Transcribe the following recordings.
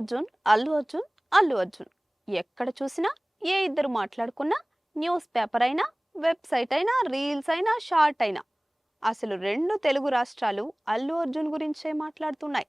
అర్జున్ అల్లు అర్జున్ అల్లు అర్జున్. ఎక్కడ చూసినా ఏ ఇద్దరు మాట్లాడుకున్నా న్యూస్ పేపర్ అయినా వెబ్సైట్ అయినా రీల్స్ అయినా షార్ట్ అయినా. అసలు రెండు తెలుగు రాష్ట్రాలు అల్లు అర్జున్ గురించే మాట్లాడుతున్నాయి.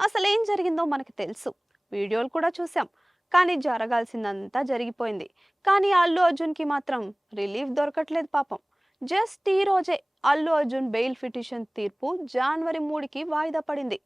అసలు ఏం జరిగిందో మనకు తెలుసు. వీడియోలు కూడా చూసాం. కానీ జరగాల్సిందంతా జరిగిపోయింది. కానీ అల్లు అర్జున్కి మాత్రం రిలీఫ్ దొరకట్లేదు పాపం. జస్ట్ ఈ రోజే అల్లు అర్జున్ బెయిల్ పిటిషన్ తీర్పు జనవరి మూడుకి వాయిదా పడింది.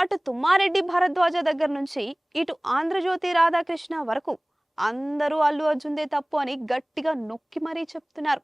అటు తుమ్మారెడ్డి భరద్వాజ దగ్గర నుంచి ఇటు ఆంధ్రజ్యోతి రాధాకృష్ణ వరకు అందరూ అల్లు అర్జున్దే తప్పు అని గట్టిగా నొక్కి మరీ చెప్తున్నారు.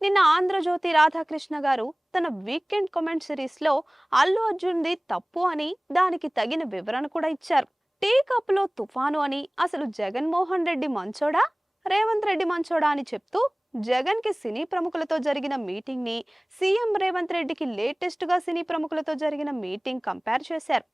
నిన్న ఆంధ్రజ్యోతి రాధాకృష్ణ గారు తన వీకెండ్ కామెంట్ సిరీస్లో అల్లు అర్జున్ది తప్పు అని దానికి తగిన వివరణ కూడా ఇచ్చారు. టీ కప్లో తుఫాను అని అసలు జగన్మోహన్ రెడ్డి మంచోడా? రేవంత్ రెడ్డి మంచోడా అని చెప్తూ జగన్కి సినీ ప్రముఖులతో జరిగిన మీటింగ్ని సీఎం రేవంత్ రెడ్డికి లేటెస్ట్గా సినీ ప్రముఖులతో జరిగిన మీటింగ్ కంపేర్ చేశారు.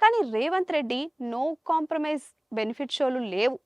కానీ Revanth Reddy no compromise benefit షోలు లేవు.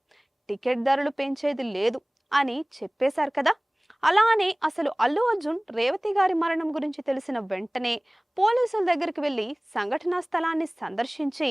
టికెట్ ధరలు పెంచేది లేదు అని చెప్పేశారు కదా! అలానే అసలు అల్లు అర్జున్ రేవతి గారి మరణం గురించి తెలిసిన వెంటనే పోలీసుల దగ్గరికి వెళ్ళి సంఘటనా స్థలాన్ని సందర్శించి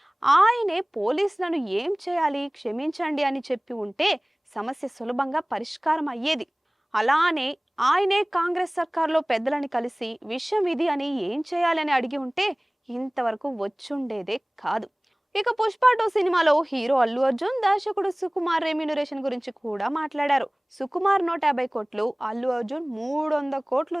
ఆయనే పోలీసులను ఏం చేయాలి క్షమించండి అని చెప్పి ఉంటే సమస్య సులభంగా పరిష్కారం అయ్యేది. అలానే ఆయనే కాంగ్రెస్ సర్కార్లో పెద్దలని కలిసి విషయం ఇది అని ఏం చేయాలని అడిగి ఉంటే ఇంతవరకు వచ్చుండేదే కాదు. ఇక పుష్ప టూ సినిమాలో హీరో అల్లు అర్జున్ దర్శకుడు సుకుమార్ రెమ్యూనరేషన్ గురించి కూడా మాట్లాడారు. సుకుమార్ నూట యాభై కోట్లు అల్లు అర్జున్ మూడు వందల కోట్లు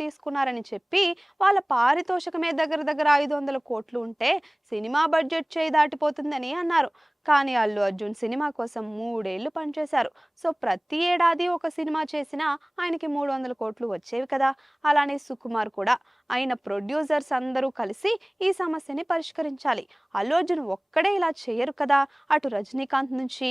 తీసుకున్నారని చెప్పి వాళ్ళ పారితోషికమే దగ్గర దగ్గర ఐదు వందల కోట్లు ఉంటే సినిమా బడ్జెట్ చేయి దాటిపోతుందని అన్నారు. కానీ అల్లు అర్జున్ సినిమా కోసం మూడేళ్ళు పనిచేశారు. సో ప్రతి ఏడాది ఒక సినిమా చేసినా ఆయనకి మూడు వందల కోట్లు వచ్చేవి కదా! అలానే సుకుమార్ కూడా. ఆయన ప్రొడ్యూసర్స్ అందరూ కలిసి ఈ సమస్యని పరిష్కరించాలి. అల్లు అర్జున్ ఒక్కడే ఇలా చేయరు కదా! అటు రజనీకాంత్ నుంచి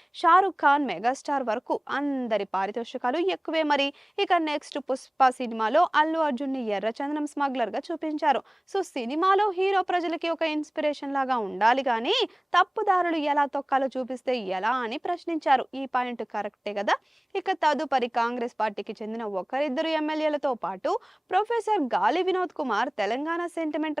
షారుఖ్ ఖాన్ మెగాస్టార్ వరకు అందరి పారితోషికాలు ఎక్కువే మరి. ఇక నెక్స్ట్ పుష్ప సినిమాలో అల్లు అర్జున్ని ఎర్రచందనం స్మగ్లర్గా చూపించారు. సో సినిమాలో హీరో ప్రజలకి ఒక ఇన్స్పిరేషన్ లాగా ఉండాలి కానీ తప్పుదారులు ఎలా తొక్కాలో చూపిస్తే ఎలా అని ప్రశ్నించారు. ఈ పాయింట్ కరెక్టే కదా? ఇక తదుపరి కాంగ్రెస్ పార్టీకి చెందిన ఒకరిద్దరు ఎమ్మెల్యేలతో పాటు ప్రొఫెసర్ గాలి వినోద్ కుమార్ తెలంగాణ సెంటిమెంట్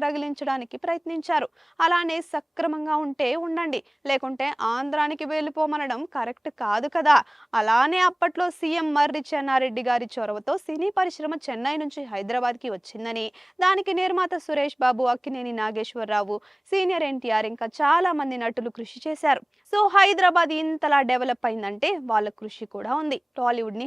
రగిలించడానికి ప్రయత్నించారు. అలానే సక్రమంగా ఉంటే ఉండండి లేకుంటే ఆంధ్రానికి వెళ్ళిపోమనడం కరెక్ట్ కాదు కదా? అలానే అప్పట్లో సీఎం మర్రి చెన్నారెడ్డి గారి చొరవతో సినీ పరిశ్రమ చెన్నై నుంచి హైదరాబాద్కి వచ్చిందని దానికి నిర్మాత సురేష్ బాబు అక్కినేని నాగేశ్వరరావు సీనియర్ ఎన్టీఆర్ ఇంకా చాలా మంది నటులు కృషి చేశారు. సో హైదరాబాద్ ఇంతలా డెవలప్ అయిందంటే వాళ్ళ కృషి కూడా ఉంది. టాలీవుడ్ని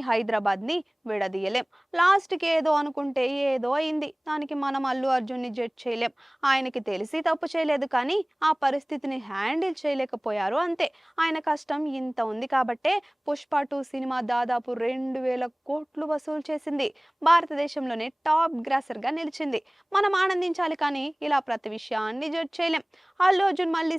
హైదరాబాద్ని విడదీయలేం. లాస్ట్కి ఏదో అనుకుంటే ఏదో అయింది. దానికి మనం అల్లు అర్జున్ని జడ్జ్ చేయలేం. ఆయనకి తెలిసి తప్పు చేయలేదు కానీ ఆ పరిస్థితిని హ్యాండిల్ చేయలేకపోయారు అంతే. ఆయన కష్టం ఇంత ఉంది కాబట్టే పుష్ప టూ సినిమా దాదాపు రెండు వేల కోట్లు వసూలు చేసింది. భారతదేశంలోనే టాప్ గ్రాసర్గా నిలిచింది. మనం ఆనందించాలి కానీ ఇలా ప్రతి విషయాన్ని జడ్జ్ చేయలేం. అల్లు అర్జున్ మళ్ళీ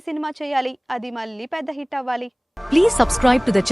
సినిమా చేయాలి. అది మళ్ళీ పెద్ద హిట్ అవ్వాలి. Please subscribe to the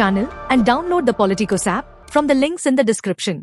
and download the Politicos app from the links in the description